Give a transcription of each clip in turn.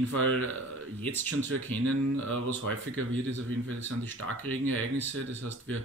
jeden Fall jetzt schon zu erkennen, was häufiger wird, ist auf jeden Fall sind die Starkregenereignisse. Das heißt, wir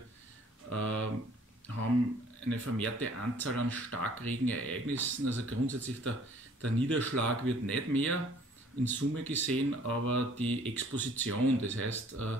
haben eine vermehrte Anzahl an Starkregenereignissen. Also grundsätzlich der, der Niederschlag wird nicht mehr in Summe gesehen, aber die Exposition, das heißt äh,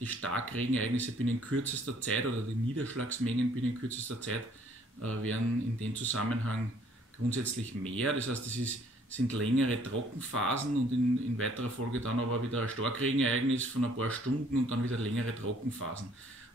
die Starkregenereignisse binnen kürzester Zeit oder die Niederschlagsmengen binnen kürzester Zeit äh, werden in dem Zusammenhang grundsätzlich mehr. Das heißt, es ist, sind längere Trockenphasen und in, in weiterer Folge dann aber wieder ein Starkregenereignis von ein paar Stunden und dann wieder längere Trockenphasen.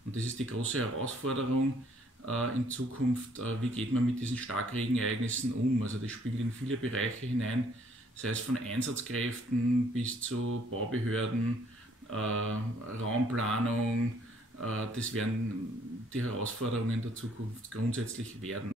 Und das ist die große Herausforderung, äh, in Zukunft, äh, wie geht man mit diesen Starkregenereignissen um. Also das spielt in viele Bereiche hinein, sei es von Einsatzkräften bis zu Baubehörden, äh, Raumplanung. das werden die Herausforderungen der Zukunft grundsätzlich werden.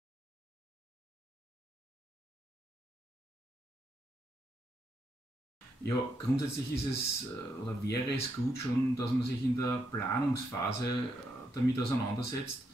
Ja, grundsätzlich ist es oder wäre es gut schon, dass man sich in der Planungsphase damit auseinandersetzt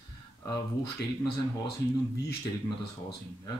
äh, wo stellt man sein Haus hin und wie stellt man das Haus hin. Äh,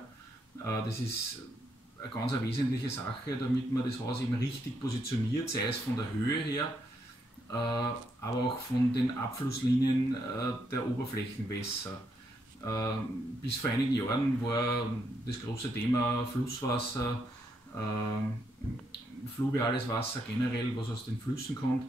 das ist eine ganz wesentliche Sache, damit man das Haus eben richtig positioniert, sei es von der Höhe her, äh, aber auch von den Abflusslinien der Oberflächenwässer. Bis vor einigen Jahren war das große Thema Flusswasser, fluviales Wasser generell, was aus den Flüssen kommt,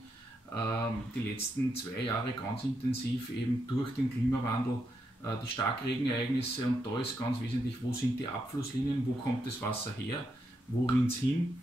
ähm, die letzten zwei Jahre ganz intensiv eben durch den Klimawandel äh, die Starkregenereignisse und da ist ganz wesentlich, wo sind die Abflusslinien, wo kommt das Wasser her, wo rinnt es hin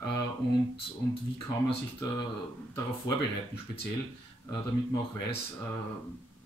äh, und, und wie kann man sich da, darauf vorbereiten speziell, äh, damit man auch weiß,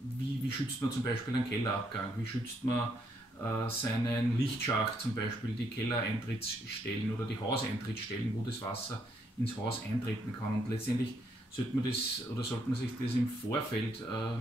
wie, wie schützt man zum Beispiel einen Kellerabgang, wie schützt man seinen Lichtschacht, zum Beispiel die Kellereintrittsstellen oder die Hauseintrittsstellen, wo das Wasser ins Haus eintreten kann. Und letztendlich sollte man das oder sollte man sich das im Vorfeld äh,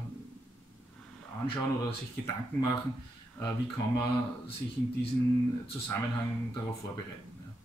anschauen oder sich Gedanken machen, äh, wie kann man sich in diesem Zusammenhang darauf vorbereiten. Ja.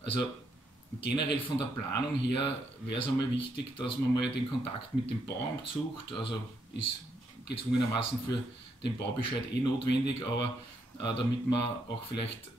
Also generell von der Planung her wäre es einmal wichtig, dass man mal den Kontakt mit dem Bauamt sucht. Also ist gezwungenermaßen für den Baubescheid eh notwendig, aber äh, damit man auch vielleicht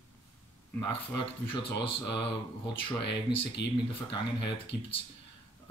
nachfragt, wie schaut es aus, äh, hat es schon Ereignisse gegeben in der Vergangenheit, gibt es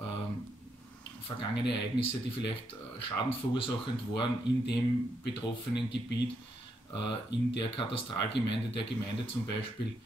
ähm, vergangene Ereignisse, die vielleicht äh, schadenverursachend waren in dem betroffenen Gebiet, äh, in der Katastralgemeinde der Gemeinde zum Beispiel,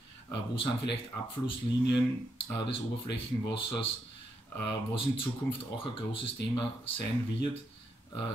wo sind vielleicht Abflusslinien äh, des Oberflächenwassers, äh, was in Zukunft auch ein großes Thema sein wird,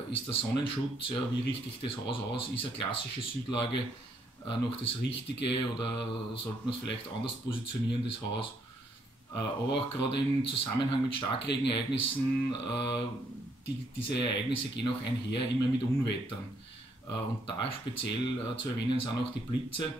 ist der Sonnenschutz, ja, wie richte ich das Haus aus, ist eine klassische Südlage, äh, noch das Richtige oder sollte man es vielleicht anders positionieren, das Haus. Äh, aber auch gerade im Zusammenhang mit Starkregenereignissen, äh, die, diese Ereignisse gehen auch einher, immer mit Unwettern. Und da speziell zu erwähnen sind auch die Blitze.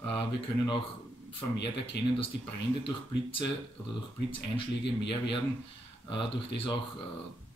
Wir können auch vermehrt erkennen, dass die Brände durch Blitze oder durch Blitzeinschläge mehr werden, durch das auch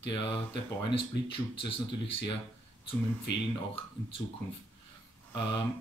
der, der Bau eines Blitzschutzes natürlich sehr zum Empfehlen auch in Zukunft. Ähm,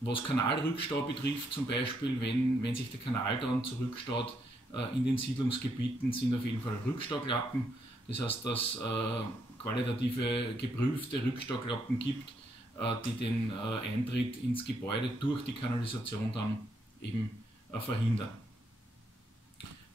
was Kanalrückstau betrifft, zum Beispiel, wenn, wenn sich der Kanal dann zurückstaut äh, in den Siedlungsgebieten, sind auf jeden Fall Rückstauklappen. Das heißt, dass äh, qualitative geprüfte Rückstauklappen gibt, äh, die den äh, Eintritt ins Gebäude durch die Kanalisation dann eben äh, verhindern.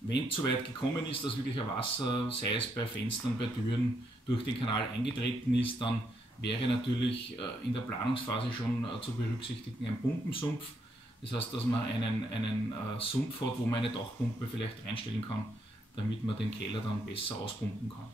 Wenn es soweit gekommen ist, dass wirklich ein Wasser, sei es bei Fenstern, bei Türen, durch den Kanal eingetreten ist, dann wäre natürlich äh, in der Planungsphase schon äh, zu berücksichtigen ein Pumpensumpf. Das heißt, dass man einen, einen Sumpf hat, wo man eine Dachpumpe vielleicht reinstellen kann, damit man den Keller dann besser auspumpen kann.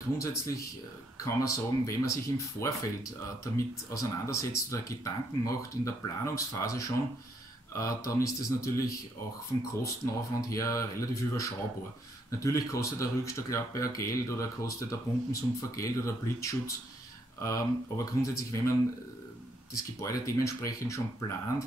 Grundsätzlich kann man sagen, wenn man sich im Vorfeld damit auseinandersetzt oder Gedanken macht, in der Planungsphase schon, dann ist das natürlich auch vom Kostenaufwand her relativ überschaubar. Natürlich kostet der Rückstauklappe ja Geld oder kostet der Pumpensumpfer Geld oder Blitzschutz. Ähm, aber grundsätzlich, wenn man äh, das Gebäude dementsprechend schon plant,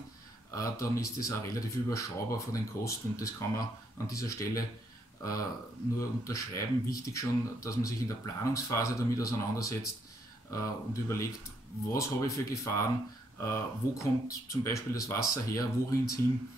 äh, dann ist das auch relativ überschaubar von den Kosten und das kann man an dieser Stelle äh, nur unterschreiben. Wichtig schon, dass man sich in der Planungsphase damit auseinandersetzt und überlegt, was habe ich für Gefahren, wo kommt zum Beispiel das Wasser her, wohin hin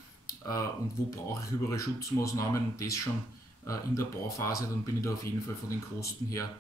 und wo brauche ich überall Schutzmaßnahmen und das schon äh, in der Bauphase, dann bin ich da auf jeden Fall von den Kosten her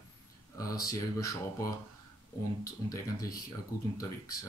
sehr überschaubar und, und eigentlich gut unterwegs.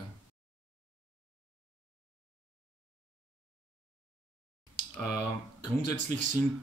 Ja. grundsätzlich sind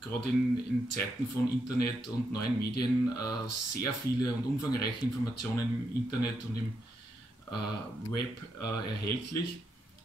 gerade in, in, Zeiten von Internet und neuen Medien äh, sehr viele und umfangreiche Informationen im Internet und im äh, Web äh, erhältlich.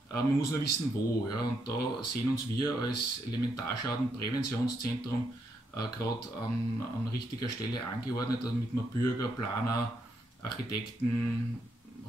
Äh, man muss nur wissen, wo. Ja, und da sehen uns wir als Elementarschadenpräventionszentrum äh, gerade an, an richtiger Stelle angeordnet, damit wir Bürger, Planer, Architekten,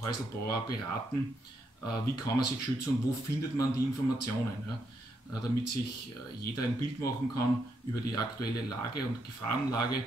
Häuselbauer beraten, äh, wie kann man sich schützen und wo findet man die Informationen. Ja damit sich äh, jeder ein Bild machen kann über die aktuelle Lage und Gefahrenlage. Äh,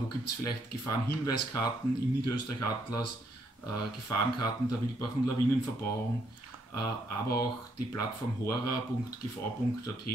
wo gibt es vielleicht Gefahrenhinweiskarten im Niederösterreich Atlas, Gefahrenkarten der Wildbach- und Lawinenverbauung, aber auch die Plattform hora.gv.at,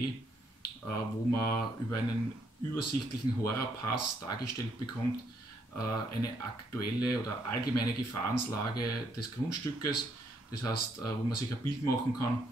wo man über einen übersichtlichen Hora-Pass dargestellt bekommt, eine aktuelle oder allgemeine Gefahrenslage des Grundstückes. Das heißt, wo man sich ein Bild machen kann,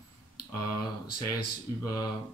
äh, sei es über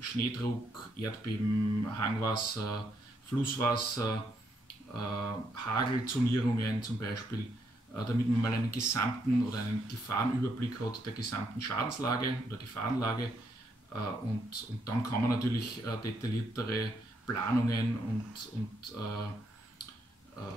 Schneedruck, Erdbeben, Hangwasser, Flusswasser, äh, Hagelzonierungen zum Beispiel, äh, damit man mal einen gesamten oder einen Gefahrenüberblick hat der gesamten Schadenslage oder Gefahrenlage. Und, und dann kann man natürlich detailliertere Planungen und, und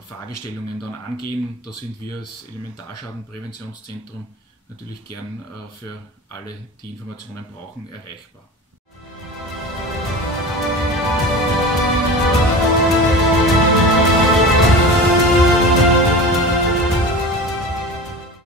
Fragestellungen dann angehen. Da sind wir als Elementarschadenpräventionszentrum natürlich gern für alle, die Informationen brauchen, erreichbar.